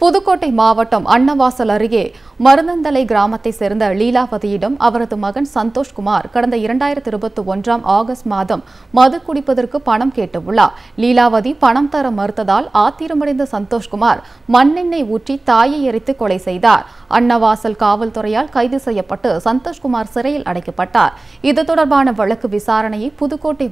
புதுக்கோட்டை மாவட்டம் அன்னவாசல் அருகே மருந்தந்தலை கிராமத்தை சேர்ந்த லீலாவதியிடம் அவரது மகன் சந்தோஷ்குமார் கடந்த இரண்டாயிரத்தி இருபத்தி ஒன்றாம் ஆகஸ்ட் மாதம் மது குடிப்பதற்கு பணம் கேட்டுள்ளார். லீலாவதி பணம் தர மறுத்ததால் ஆத்திரமடைந்த சந்தோஷ்குமார் மண்ணெண்ணெய் ஊற்றி தாயை எரித்து கொலை செய்தார். அன்னவாசல் காவல்துறையால் கைது செய்யப்பட்டு சந்தோஷ்குமார் சிறையில் அடைக்கப்பட்டார். இது தொடர்பான வழக்கு விசாரணையை புதுக்கோட்டை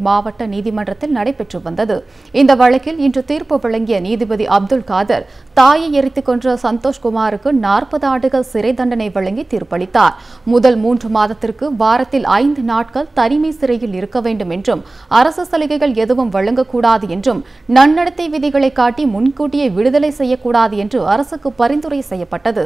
மாவட்ட நீதிமன்றத்தில் நடைபெற்று வந்தது. இந்த வழக்கில் இன்று தீர்ப்பு வழங்கிய நீதிபதி அப்துல் காதர் தாயை எரித்துக் கொன்ற சந்தோஷ்குமாருக்கு நாற்பது ஆண்டுகள் சிறை தண்டனை வழங்கி தீர்ப்பளித்தார். முதல் மூன்று மாதத்திற்கு வாரத்தில் ஐந்து நாட்கள் தனிமை சிறையில் இருக்க வேண்டும் என்றும் அரசு சலுகைகள் எதுவும் வழங்கக்கூடாது என்றும் நன்னடத்தை விதிகளை காட்டி முன்கூட்டியே விடுதலை செய்யக்கூடாது என்று அரசுக்கு பரிந்துரை செய்யப்பட்டது.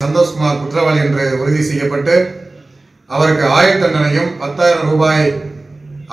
சந்தோஷ்குமார் குற்றவாளி என்று உறுதி செய்யப்பட்டு அவருக்கு ஆயுள் தண்டனையும் பத்தாயிரம் ரூபாய்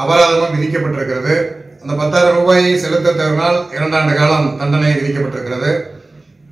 அபராதமும் விதிக்கப்பட்டிருக்கிறது. அந்த பத்தாயிரம் ரூபாயை செலுத்த தவறினால் இரண்டாண்டு காலம் தண்டனை விதிக்கப்பட்டிருக்கிறது.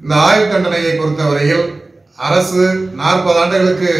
இந்த ஆயுள் தண்டனையை பொறுத்தவரையில் அரசு நாற்பது ஆண்டுகளுக்கு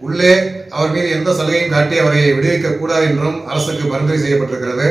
உள்ளே அவர் மீது எந்த சலுகையும் காட்டி அவரை விடுவிக்க கூடாது என்றும் அரசுக்கு பரிந்துரை செய்யப்பட்டிருக்கிறது.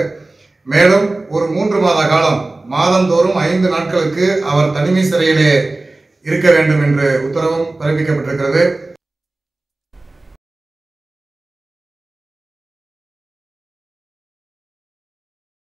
மேலும் ஒரு மூன்று மாத காலம் மாதந்தோறும் ஐந்து நாட்களுக்கு அவர் தனிமை சிறையிலே இருக்க வேண்டும் என்று உத்தரவும் பிறப்பிக்கப்பட்டிருக்கிறது.